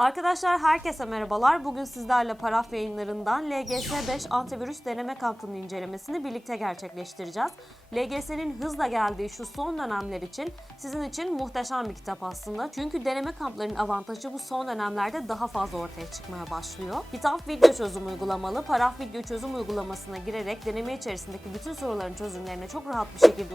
Arkadaşlar herkese merhabalar. Bugün sizlerle Paraf yayınlarından LGS 5 antivirüs deneme kampının incelemesini birlikte gerçekleştireceğiz. LGS'nin hızla geldiği şu son dönemler için sizin için muhteşem bir kitap aslında. Çünkü deneme kamplarının avantajı bu son dönemlerde daha fazla ortaya çıkmaya başlıyor. Kitap video çözüm uygulamalı. Paraf video çözüm uygulamasına girerek deneme içerisindeki bütün soruların çözümlerine çok rahat bir şekilde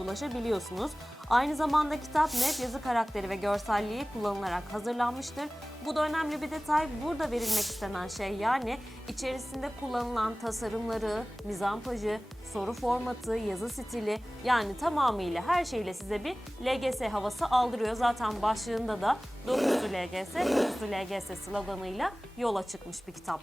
ulaşabiliyorsunuz. Aynı zamanda kitap net yazı karakteri ve görselliği kullanılarak hazırlanmıştır. Bu da önemli bir detay. Burada verilmek istenen şey yani içerisinde kullanılan tasarımları, mizampajı, soru formatı, yazı stili yani tamamıyla her şeyle size bir LGS havası aldırıyor. Zaten başlığında da 9'lu LGS, 9'lu LGS sloganıyla yola çıkmış bir kitap.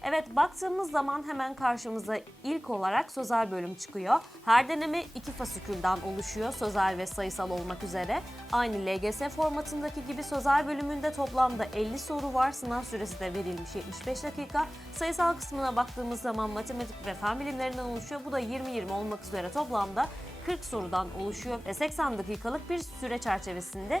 Evet baktığımız zaman hemen karşımıza ilk olarak sözel bölüm çıkıyor. Her deneme iki fasikülden oluşuyor sözel ve sayısal olmak üzere. Aynı LGS formatındaki gibi sözel bölümünde toplamda 50 soru var. Sınav süresi de verilmiş 75 dakika. Sayısal kısmına baktığımız zaman matematik ve fen bilimlerinden oluşuyor. Bu da 20-20 olmak üzere toplamda 40 sorudan oluşuyor ve 80 dakikalık bir süre çerçevesinde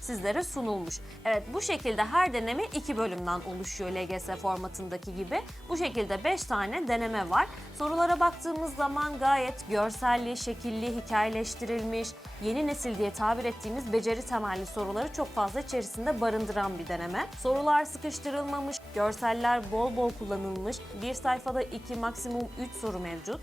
sizlere sunulmuş. Evet bu şekilde her deneme iki bölümden oluşuyor LGS formatındaki gibi. Bu şekilde 5 tane deneme var. Sorulara baktığımız zaman gayet görselli, şekilli, hikayeleştirilmiş, yeni nesil diye tabir ettiğimiz beceri temelli soruları çok fazla içerisinde barındıran bir deneme. Sorular sıkıştırılmamış, görseller bol bol kullanılmış. Bir sayfada 2 maksimum 3 soru mevcut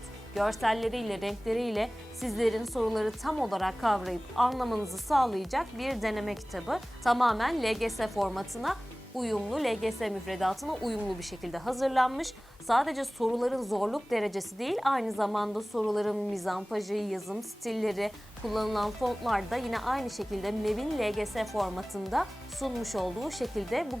görselleriyle, renkleriyle sizlerin soruları tam olarak kavrayıp anlamanızı sağlayacak bir deneme kitabı. Tamamen LGS formatına uyumlu, LGS müfredatına uyumlu bir şekilde hazırlanmış. Sadece soruların zorluk derecesi değil, aynı zamanda soruların mizampajı, yazım stilleri, kullanılan fontlar da yine aynı şekilde MEB'in LGS formatında sunmuş olduğu şekilde bu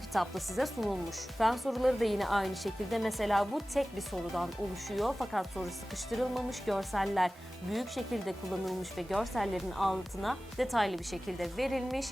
kitapta size sunulmuş. Fen soruları da yine aynı şekilde mesela bu tek bir sorudan oluşuyor fakat soru sıkıştırılmamış görseller büyük şekilde kullanılmış ve görsellerin altına detaylı bir şekilde verilmiş.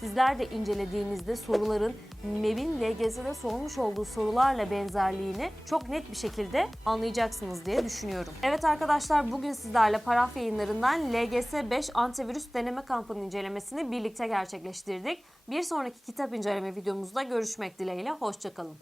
Sizler de incelediğinizde soruların MEB'in LGS'de sormuş olduğu sorularla benzerliğini çok net bir şekilde anlayacaksınız diye düşünüyorum. Evet arkadaşlar bugün sizlerle Paraf yayınlarından LGS 5 antivirüs deneme kampının incelemesini birlikte gerçekleştirdik. Bir sonraki kitap inceleme videomuzda görüşmek dileğiyle. Hoşçakalın.